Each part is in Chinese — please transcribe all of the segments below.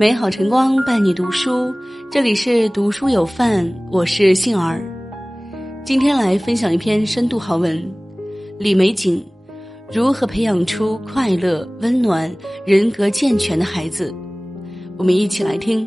美好晨光伴你读书，这里是读书有范，我是杏儿。今天来分享一篇深度好文，李玫瑾如何培养出快乐、温暖、人格健全的孩子。我们一起来听。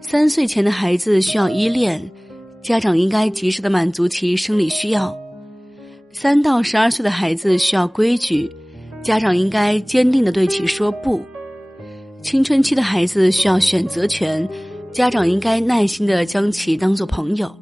三岁前的孩子需要依恋，家长应该及时的满足其生理需要。三到十二岁的孩子需要规矩，家长应该坚定的对其说不。青春期的孩子需要选择权，家长应该耐心的将其当做朋友。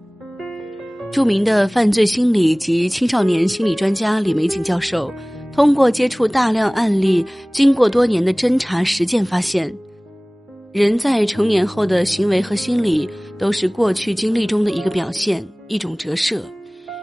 著名的犯罪心理及青少年心理专家李玫瑾教授，通过接触大量案例，经过多年的侦查实践发现，人在成年后的行为和心理都是过去经历中的一个表现，一种折射，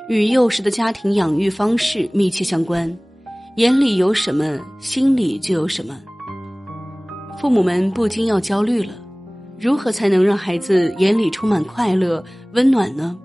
与幼时的家庭养育方式密切相关。眼里有什么，心里就有什么。父母们不禁要焦虑了：如何才能让孩子眼里充满快乐、温暖呢？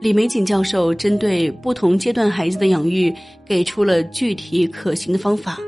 李玫瑾教授针对不同阶段孩子的养育，给出了具体可行的方法。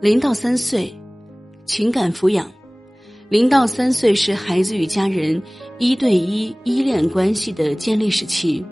零到三岁，情感抚养。零到三岁是孩子与家人一对一依恋关系的建立时期，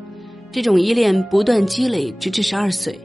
这种依恋不断积累，直至十二岁。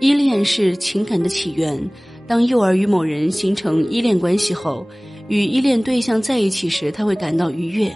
依恋是情感的起源。当幼儿与某人形成依恋关系后，与依恋对象在一起时，他会感到愉悦；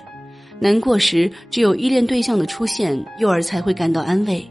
难过时，只有依恋对象的出现，幼儿才会感到安慰。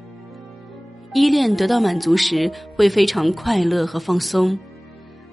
依恋得到满足时，会非常快乐和放松。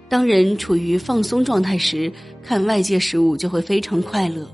当人处于放松状态时，看外界事物就会非常快乐。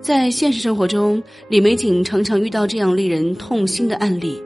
在现实生活中，李玫瑾常常遇到这样令人痛心的案例。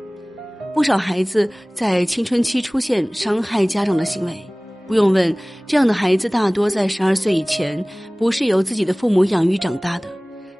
不少孩子在青春期出现伤害家长的行为，不用问，这样的孩子大多在十二岁以前不是由自己的父母养育长大的，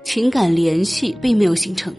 情感联系并没有形成。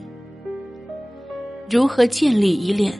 如何建立依恋？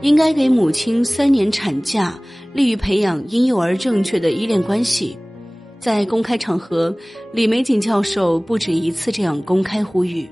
应该给母亲三年产假，利于培养婴幼儿正确的依恋关系。在公开场合，李玫瑾教授不止一次这样公开呼吁。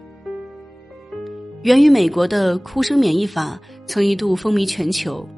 源于美国的哭声免疫法曾一度风靡全球，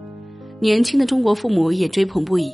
年轻的中国父母也追捧不已。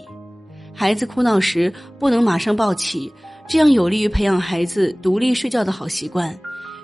孩子哭闹时不能马上抱起，这样有利于培养孩子独立睡觉的好习惯，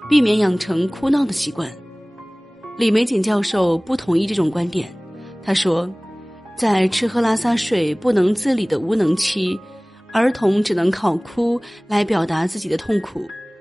避免养成哭闹的习惯。李玫瑾教授不同意这种观点，他说，在吃喝拉撒睡不能自理的无能期，儿童只能靠哭来表达自己的痛苦，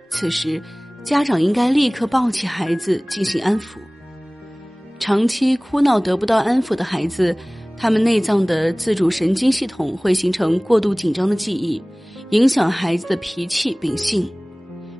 此时。家长应该立刻抱起孩子进行安抚。长期哭闹得不到安抚的孩子，他们内脏的自主神经系统会形成过度紧张的记忆，影响孩子的脾气秉性。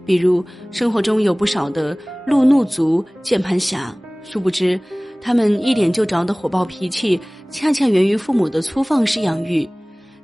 比如，生活中有不少的路怒族键盘侠，殊不知，他们一点就着的火爆脾气，恰恰源于父母的粗放式养育，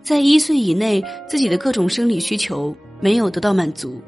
在一岁以内，自己的各种生理需求没有得到满足。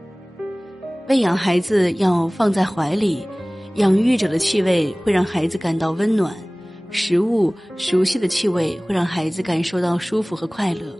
喂养孩子要放在怀里，养育者的气味会让孩子感到温暖，食物熟悉的气味会让孩子感受到舒服和快乐，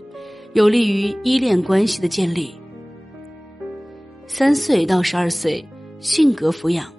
有利于依恋关系的建立。三岁到十二岁，性格抚养，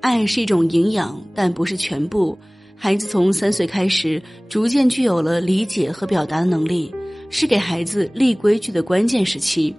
爱是一种营养，但不是全部。孩子从三岁开始，逐渐具有了理解和表达的能力，是给孩子立规矩的关键时期。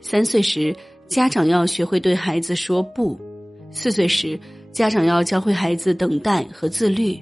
三岁时。家长要学会对孩子说不。四岁时，家长要教会孩子等待和自律；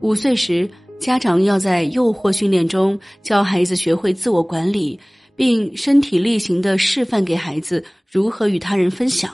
五岁时，家长要在诱惑训练中教孩子学会自我管理，并身体力行的示范给孩子如何与他人分享；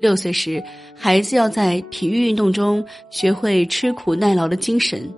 六岁时，孩子要在体育运动中学会吃苦耐劳的精神。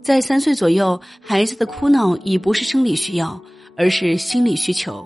在三岁左右，孩子的哭闹已不是生理需要，而是心理需求。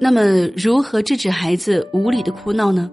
那么，如何制止孩子无理的哭闹呢？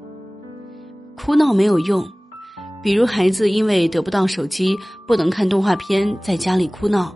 哭闹没有用，比如孩子因为得不到手机，不能看动画片，在家里哭闹。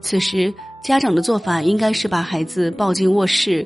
此时，家长的做法应该是把孩子抱进卧室，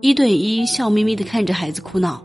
一对一笑眯眯的看着孩子哭闹，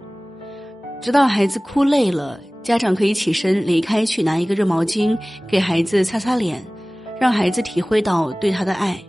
直到孩子哭累了，家长可以起身离开，去拿一个热毛巾给孩子擦擦脸，让孩子体会到对他的爱。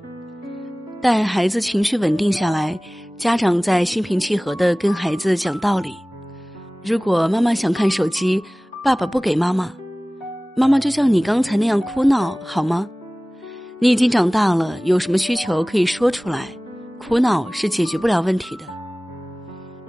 待孩子情绪稳定下来。家长在心平气和的跟孩子讲道理。如果妈妈想看手机，爸爸不给妈妈，妈妈就像你刚才那样哭闹，好吗？你已经长大了，有什么需求可以说出来，苦恼是解决不了问题的。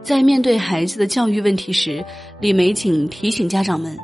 在面对孩子的教育问题时，李玫瑾提醒家长们，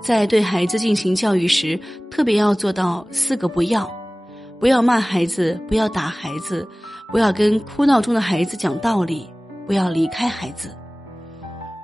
在对孩子进行教育时，特别要做到四个不要：不要骂孩子，不要打孩子，不要跟哭闹中的孩子讲道理，不要离开孩子。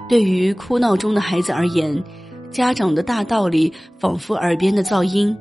对于哭闹中的孩子而言，家长的大道理仿佛耳边的噪音。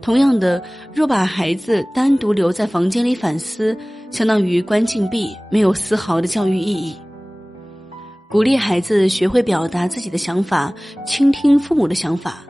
同样的，若把孩子单独留在房间里反思，相当于关禁闭，没有丝毫的教育意义。鼓励孩子学会表达自己的想法，倾听父母的想法，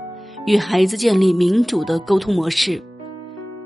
与孩子建立民主的沟通模式。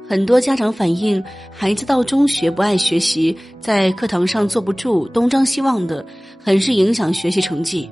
很多家长反映，孩子到中学不爱学习，在课堂上坐不住，东张西望的，很是影响学习成绩。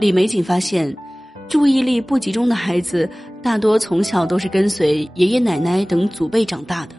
李玫瑾发现。注意力不集中的孩子，大多从小都是跟随爷爷奶奶等祖辈长大的。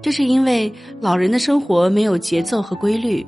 这是因为老人的生活没有节奏和规律，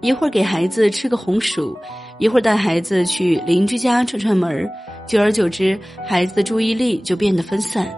一会儿给孩子吃个红薯，一会儿带孩子去邻居家串串门儿，久而久之，孩子的注意力就变得分散。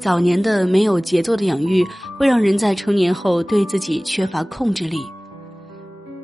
早年的没有节奏的养育，会让人在成年后对自己缺乏控制力。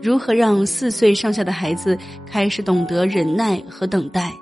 如何让四岁上下的孩子开始懂得忍耐和等待？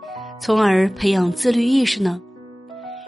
从而培养自律意识呢？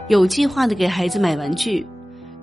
有计划的给孩子买玩具，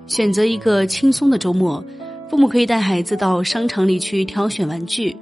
选择一个轻松的周末，父母可以带孩子到商场里去挑选玩具。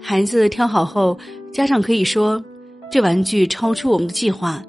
孩子挑好后，家长可以说：“这玩具超出我们的计划。”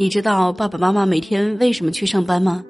你知道爸爸妈妈每天为什么去上班吗？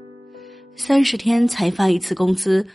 三十天才发一次工资，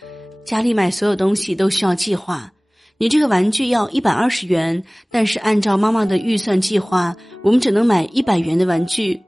家里买所有东西都需要计划。你这个玩具要一百二十元，但是按照妈妈的预算计划，我们只能买一百元的玩具。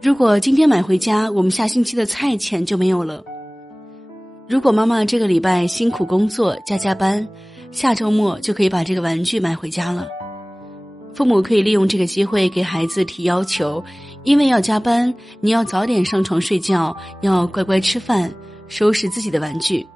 如果今天买回家，我们下星期的菜钱就没有了。如果妈妈这个礼拜辛苦工作加加班，下周末就可以把这个玩具买回家了。父母可以利用这个机会给孩子提要求，因为要加班，你要早点上床睡觉，要乖乖吃饭，收拾自己的玩具。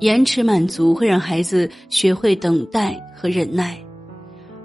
延迟满足会让孩子学会等待和忍耐。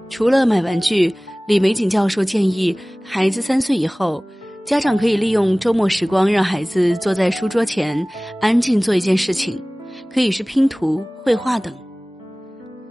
除了买玩具，李玫瑾教授建议，孩子三岁以后，家长可以利用周末时光，让孩子坐在书桌前，安静做一件事情，可以是拼图、绘画等。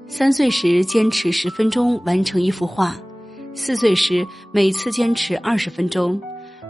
三岁时坚持十分钟完成一幅画，四岁时每次坚持二十分钟，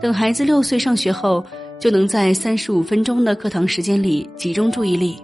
等孩子六岁上学后，就能在三十五分钟的课堂时间里集中注意力。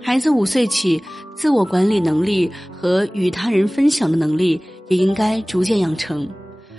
孩子五岁起，自我管理能力和与他人分享的能力也应该逐渐养成。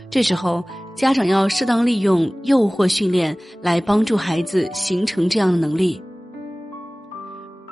这时候，家长要适当利用诱惑训练来帮助孩子形成这样的能力。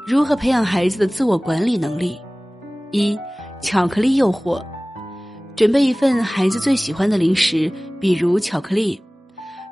如何培养孩子的自我管理能力？一、巧克力诱惑，准备一份孩子最喜欢的零食，比如巧克力，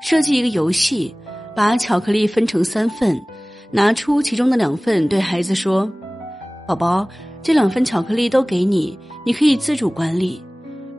设计一个游戏，把巧克力分成三份。拿出其中的两份，对孩子说：“宝宝，这两份巧克力都给你，你可以自主管理。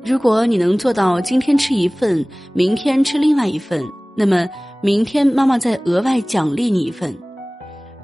如果你能做到今天吃一份，明天吃另外一份，那么明天妈妈再额外奖励你一份。”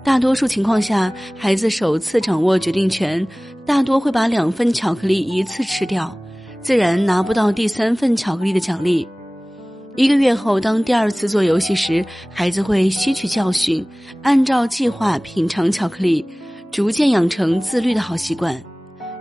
大多数情况下，孩子首次掌握决定权，大多会把两份巧克力一次吃掉，自然拿不到第三份巧克力的奖励。一个月后，当第二次做游戏时，孩子会吸取教训，按照计划品尝巧克力，逐渐养成自律的好习惯。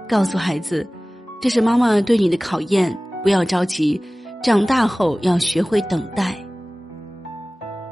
告诉孩子，这是妈妈对你的考验，不要着急，长大后要学会等待。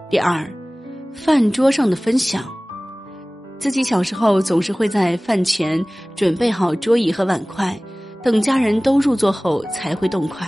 第二，饭桌上的分享，自己小时候总是会在饭前准备好桌椅和碗筷，等家人都入座后才会动筷。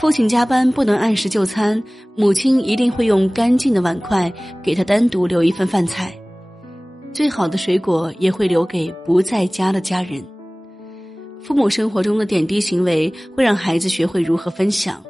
父亲加班不能按时就餐，母亲一定会用干净的碗筷给他单独留一份饭菜，最好的水果也会留给不在家的家人。父母生活中的点滴行为会让孩子学会如何分享。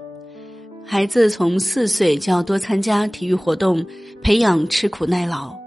孩子从四岁就要多参加体育活动，培养吃苦耐劳。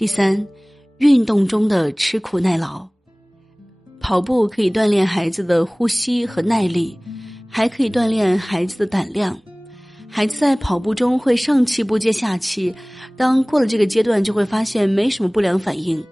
第三，运动中的吃苦耐劳，跑步可以锻炼孩子的呼吸和耐力。还可以锻炼孩子的胆量。孩子在跑步中会上气不接下气，当过了这个阶段，就会发现没什么不良反应。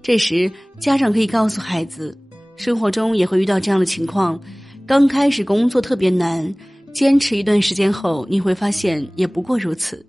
这时，家长可以告诉孩子，生活中也会遇到这样的情况。刚开始工作特别难，坚持一段时间后，你会发现也不过如此。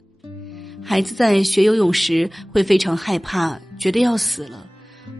孩子在学游泳时会非常害怕，觉得要死了。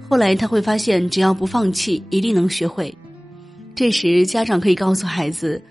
后来他会发现，只要不放弃，一定能学会。这时，家长可以告诉孩子，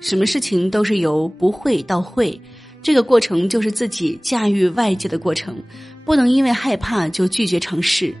什么事情都是由不会到会，这个过程就是自己驾驭外界的过程，不能因为害怕就拒绝尝试。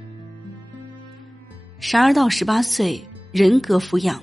十二到十八岁，人格抚养。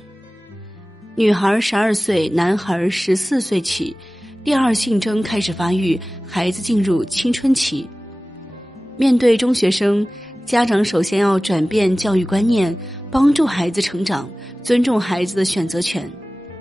女孩十二岁，男孩十四岁起，第二性征开始发育，孩子进入青春期。面对中学生，家长首先要转变教育观念，帮助孩子成长，尊重孩子的选择权。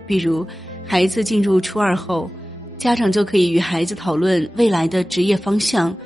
比如，孩子进入初二后，家长就可以与孩子讨论未来的职业方向，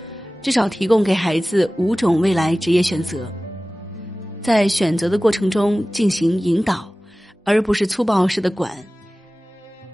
至少提供给孩子五种未来职业选择，在选择的过程中进行引导。而不是粗暴式的管。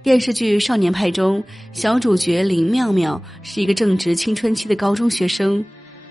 电视剧《少年派》中，小主角林妙妙是一个正值青春期的高中学生。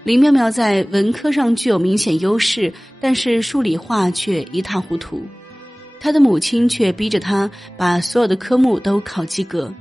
林妙妙在文科上具有明显优势，但是数理化却一塌糊涂。她的母亲却逼着她把所有的科目都考及格。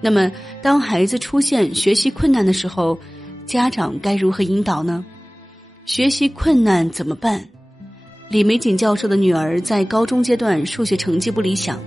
那么，当孩子出现学习困难的时候，家长该如何引导呢？学习困难怎么办？李玫瑾教授的女儿在高中阶段数学成绩不理想，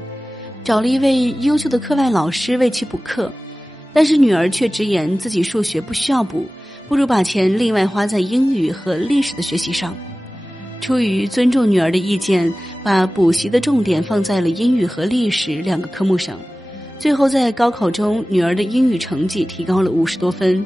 找了一位优秀的课外老师为其补课，但是女儿却直言自己数学不需要补，不如把钱另外花在英语和历史的学习上。出于尊重女儿的意见，把补习的重点放在了英语和历史两个科目上。最后在高考中，女儿的英语成绩提高了五十多分。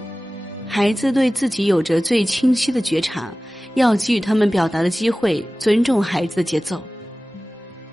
孩子对自己有着最清晰的觉察，要给予他们表达的机会，尊重孩子的节奏。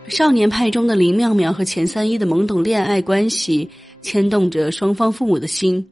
少年派中的林妙妙和钱三一的懵懂恋爱关系，牵动着双方父母的心，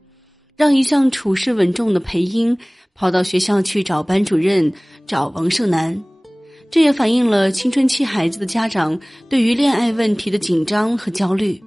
让一向处事稳重的裴英跑到学校去找班主任，找王胜男。这也反映了青春期孩子的家长对于恋爱问题的紧张和焦虑。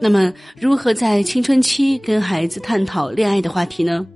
那么，如何在青春期跟孩子探讨恋爱的话题呢？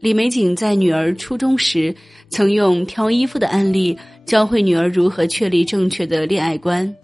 李玫瑾在女儿初中时，曾用挑衣服的案例教会女儿如何确立正确的恋爱观。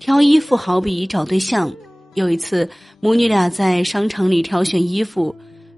挑衣服好比找对象。有一次，母女俩在商场里挑选衣服，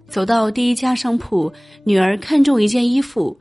走到第一家商铺，女儿看中一件衣服，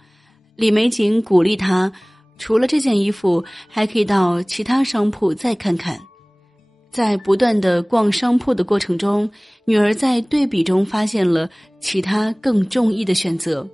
李玫瑾鼓励她，除了这件衣服，还可以到其他商铺再看看。在不断的逛商铺的过程中，女儿在对比中发现了其他更中意的选择。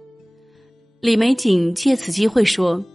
李玫瑾借此机会说：“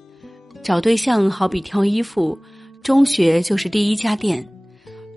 找对象好比挑衣服，中学就是第一家店。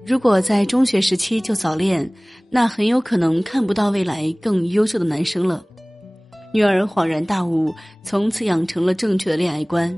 如果在中学时期就早恋，那很有可能看不到未来更优秀的男生了。”女儿恍然大悟，从此养成了正确的恋爱观。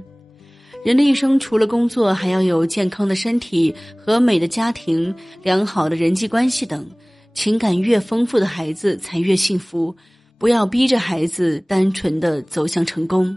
人的一生，除了工作，还要有健康的身体和美的家庭、良好的人际关系等。情感越丰富的孩子才越幸福。不要逼着孩子单纯的走向成功。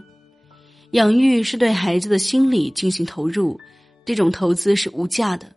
养育是对孩子的心理进行投入，这种投资是无价的。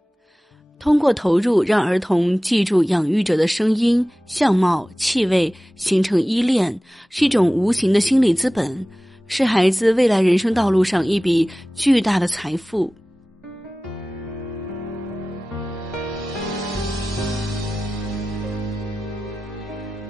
通过投入，让儿童记住养育者的声音、相貌、气味，形成依恋，是一种无形的心理资本。是孩子未来人生道路上一笔巨大的财富。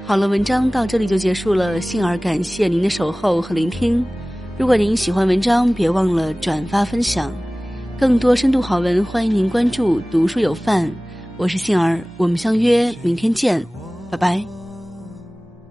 好了，文章到这里就结束了。幸而感谢您的守候和聆听。如果您喜欢文章，别忘了转发分享。更多深度好文，欢迎您关注“读书有范”。我是杏儿，我们相约明天见，拜拜。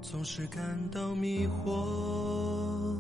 总是感到迷惑。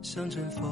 像阵风，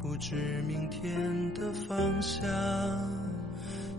不知明天的方向。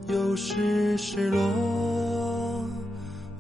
有时失落，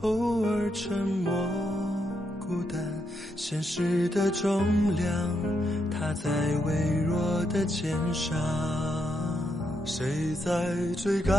偶尔沉默，孤单。现实的重量，它在微弱的肩上。谁在追赶？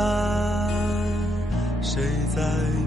谁在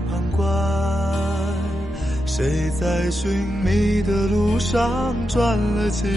旁观？谁在寻觅的路上转了几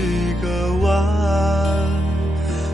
个弯？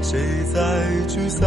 谁在沮丧？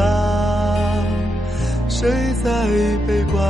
谁在悲观？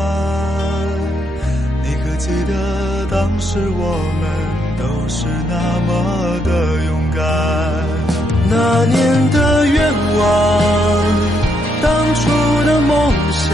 你可记得当时我们都是那么的勇敢？那年的愿望，当初的梦想，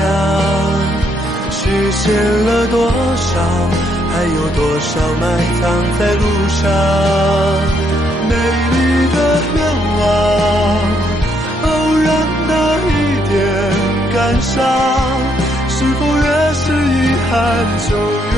实现了多少？还有多少埋藏在路上？美丽的愿望，偶然的一点感伤，是否越是遗憾就越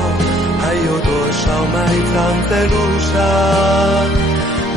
埋葬在路上？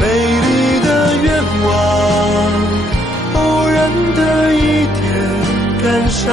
美丽的愿望，偶然的一点感伤，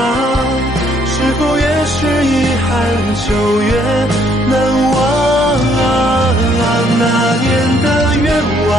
是否越是遗憾就越难忘？那年的愿望，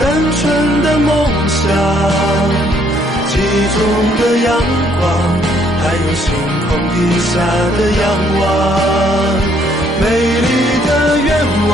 单纯的梦想。记忆中的阳光，还有星空底下的仰望，美丽的愿望，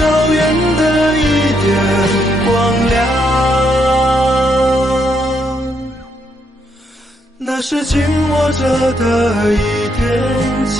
遥远的一点光亮，那是紧握着的一点坚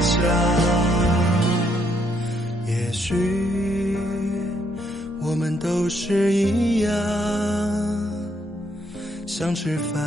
强。也许我们都是一样。想吃饭，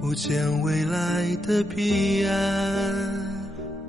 不见未来的彼岸。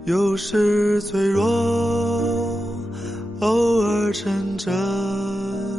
有时脆弱，偶尔撑着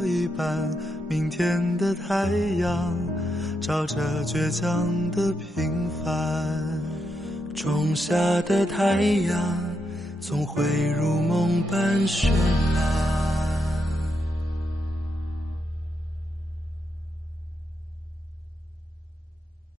一半明天的太阳，照着倔强的平凡。种下的太阳，总会如梦般绚烂。